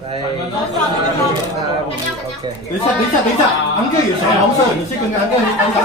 đây ok 等一下，等一下，等一下，昂哥有小红色，你去跟昂哥你等一下。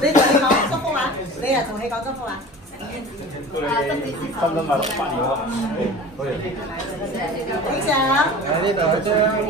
你同你講祝福話，你啊同你講祝福話。分分埋六分二喎。好嘅，多谢啊。喺呢度張誒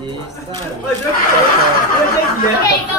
一、二、三。一、一、二啊。幾高？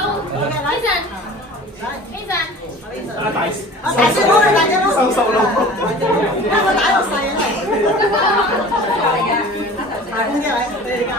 來陣，來，來陣。啊大，啊大聲多啲，大聲多啲。瘦瘦咯，一個大一個細啊。大聲啲嚟，多啲加。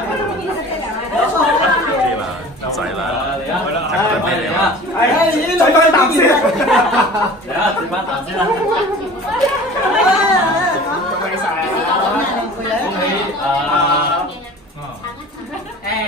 好好好，多。仔啦，嚟啦，嚟啊？係，再翻啖先。嚟啊，食翻啖先啦。恭喜啊！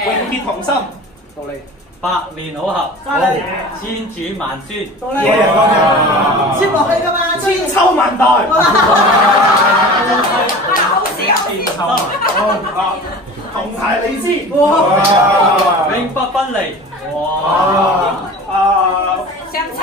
永結同心。到你。百年好合，千轉萬孫。到你。接落去㗎嘛，千秋萬代。好少好事。好，同齊你知。哇！永不分離。哇！啊！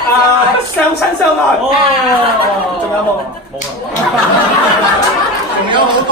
啊！相親相愛。哇！仲有冇？冇啦。仲有好多。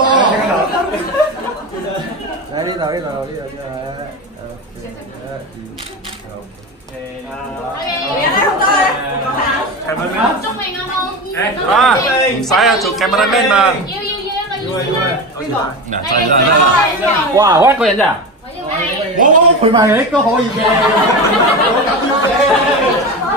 Đây, đi đầu, đi đầu, đi đầu chứ Ok, 鐘明啊冇？啊，唔使啊，做 cameraman 嘛。要要要一個要。邊個？嗱，就係啦。哇，我一個人咋？我我陪埋你都可以嘅。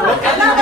我緊要嘅。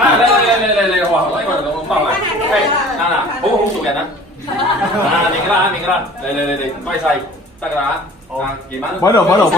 啊，嚟嚟嚟嚟嚟，哇，我一個人咁包嚟。誒，嗱嗱，好好做人啊。啊，明㗎啦，明㗎啦。嚟嚟嚟嚟，唔該晒，得㗎啦嚇。啊，夜晚。喺度，喺度，喺度。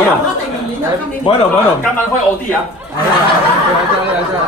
喺度，喺度。今晚開我啲啊。Đây, đây, đây, đây.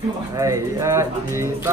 Đây, một, hai, ba.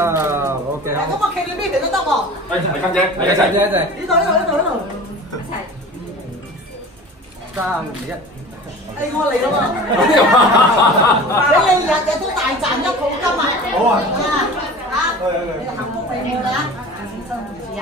Ok 咁 không? 我企你邊邊都得喎。誒，黎家姐，嚟一 Đây, 齊。đây, đây. 呢度呢度呢度呢度。Ba, một, 誒我嚟啦喎！俾你日日都大賺一桶金啊！好啊！啊嚇！你幸福美滿啊！真唔知啊！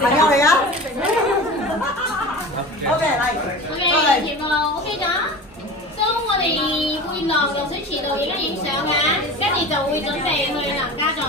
朋友嚟啊！OK 嚟。OK，節目 OK 咗。So 我哋會落游水池度影一影相嘅，跟住就會準備去南家咗。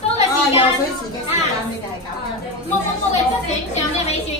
So 嘅啊！時間游水池嘅時間你哋係搞緊。冇冇冇嘅，即係影相啫，俾攝影師。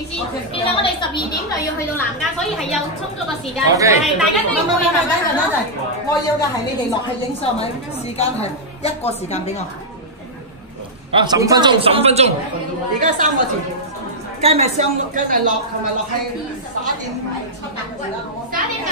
其實我哋十二點就要去到南街，所以係有充足嘅時間，但係大家都要等陣等陣，我要嘅係你哋落去影相咪時間係一個時間俾我。啊，十五分鐘，十五分鐘。而家三個字，計咪上計咪落同埋落係十一點七八個字啦，好冇？打點九，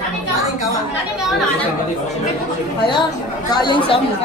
打點九，打點九啊打點九啊！係啊，就係影相而家。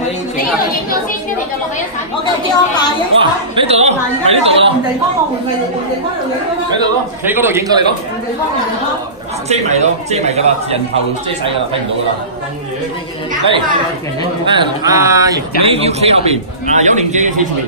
你呢度影咗先，跟住就落去一齊。我嘅叫我大影相。呢度咯嗱，而家喺呢度咯換地方，我換地換地方度影。喺度咯，企嗰度影過嚟咯。換地方換地方。遮埋咯，遮埋噶啦，人頭遮晒噶啦，睇唔到噶啦。嚟，誒，阿你要企後邊，啊有年紀嘅企前面。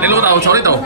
你老豆坐呢度。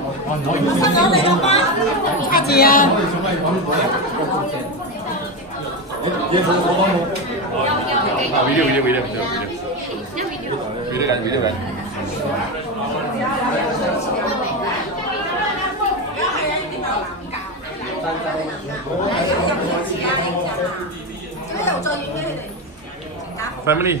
family。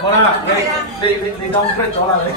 好啦，你你你你當咗啦你。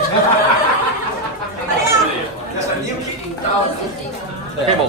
希望，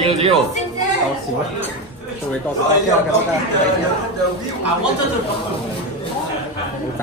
要要。到時做你多少 OK OK。好雜。